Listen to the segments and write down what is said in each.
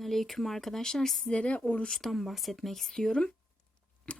Aleyküm arkadaşlar sizlere oruçtan bahsetmek istiyorum.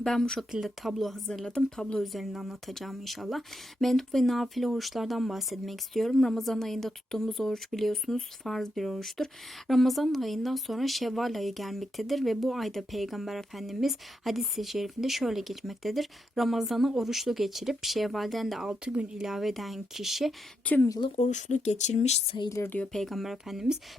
Ben bu şekilde tablo hazırladım. Tablo üzerinde anlatacağım inşallah. Mendup ve nafile oruçlardan bahsetmek istiyorum. Ramazan ayında tuttuğumuz oruç biliyorsunuz farz bir oruçtur. Ramazan ayından sonra Şevval ayı gelmektedir ve bu ayda Peygamber Efendimiz hadis-i şerifinde şöyle geçmektedir. Ramazan'ı oruçlu geçirip Şevval'den de 6 gün ilave eden kişi tüm yılı oruçlu geçirmiş sayılır diyor Peygamber Efendimiz.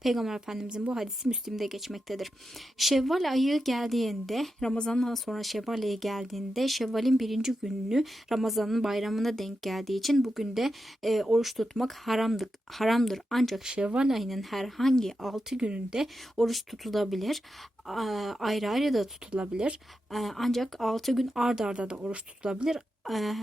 Peygamber Efendimizin bu hadisi Müslim'de geçmektedir. Şevval ayı geldiğinde Ramazan'dan sonra Şevval ayı geldiğinde Şevval'in birinci gününü Ramazan'ın bayramına denk geldiği için bugün de e, oruç tutmak haramdır. haramdır. Ancak Şevval ayının herhangi 6 gününde oruç tutulabilir. A- Ayrı ayrı da tutulabilir. E, Ancak 6 gün ard arda da oruç tutulabilir. E,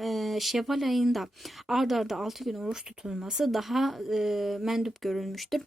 e, Şevval ayında ard arda 6 gün oruç tutulması daha e, mendup görülmüştür.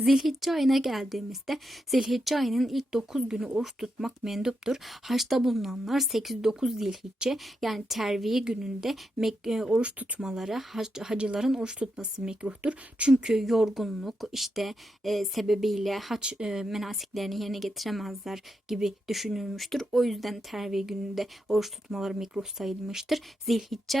Zilhicce ayına geldiğimizde Zilhicce ayının ilk 9 günü oruç tutmak menduptur. Haçta bulunanlar 8-9 Zilhicce yani terviye gününde e, oruç tutmaları hac- hacıların oruç tutması mekruhtur. Çünkü yorgunluk işte e, sebebiyle haç e, menasiklerini yerine getiremezler gibi düşünülmüştür. O yüzden terviye gününde oruç tutmaları mekruh sayılmıştır. Zilhicce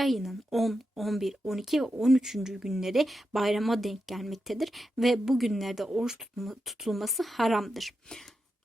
ayının 10, 11, 12 ve 13. günleri bayrama denk gelmektedir ve bu günlerde oruç tutulması haramdır.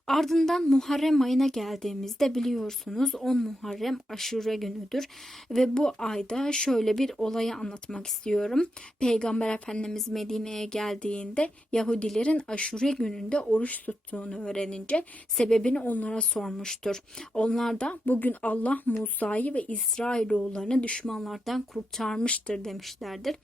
Ardından Muharrem ayına geldiğimizde biliyorsunuz 10 Muharrem aşure günüdür ve bu ayda şöyle bir olayı anlatmak istiyorum. Peygamber Efendimiz Medine'ye geldiğinde Yahudilerin aşure gününde oruç tuttuğunu öğrenince sebebini onlara sormuştur. Onlar da bugün Allah Musa'yı ve İsrailoğullarını düşmanlardan kurtarmıştır demişlerdir.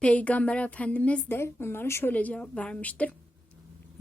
Peygamber Efendimiz de onlara şöyle cevap vermiştir.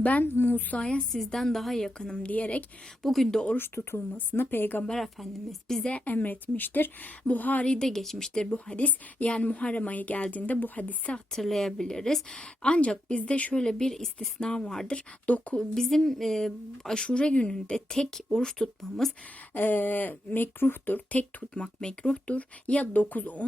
Ben Musa'ya sizden daha yakınım diyerek bugün de oruç tutulmasını Peygamber Efendimiz bize emretmiştir. Buhari'de geçmiştir bu hadis. Yani Muharrem ayı geldiğinde bu hadisi hatırlayabiliriz. Ancak bizde şöyle bir istisna vardır. Doku, bizim e, aşure gününde tek oruç tutmamız e, mekruhtur. Tek tutmak mekruhtur. Ya 9-10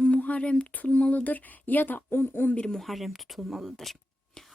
Muharrem tutulmalıdır ya da 10-11 Muharrem tutulmalıdır.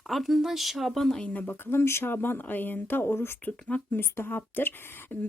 Ardından Şaban ayına bakalım. Şaban ayında oruç tutmak müstehaptır.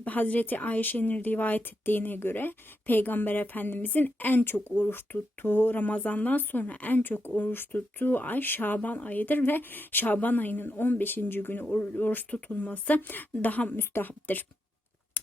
Hazreti Ayşe'nin rivayet ettiğine göre Peygamber Efendimizin en çok oruç tuttuğu Ramazan'dan sonra en çok oruç tuttuğu ay Şaban ayıdır ve Şaban ayının 15. günü or- oruç tutulması daha müstehaptır.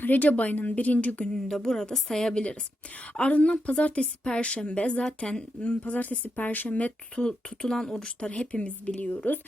Recep ayının birinci gününde burada sayabiliriz. Ardından pazartesi perşembe zaten pazartesi perşembe tutu- tutulan oruçları hepimiz biliyoruz.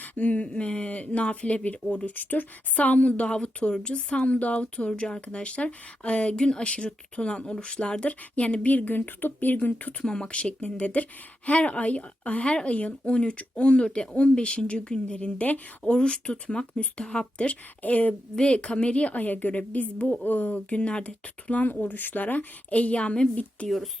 E, Nafile bir oruçtur. Samu Davut orucu. Samu Davut orucu arkadaşlar e, gün aşırı tutulan oruçlardır. Yani bir gün tutup bir gün tutmamak şeklindedir. Her ay her ayın 13, 14 ve 15. günlerinde oruç tutmak müstehaptır. E, ve kameri aya göre biz bu e, günlerde tutulan oruçlara eyyame bit diyoruz.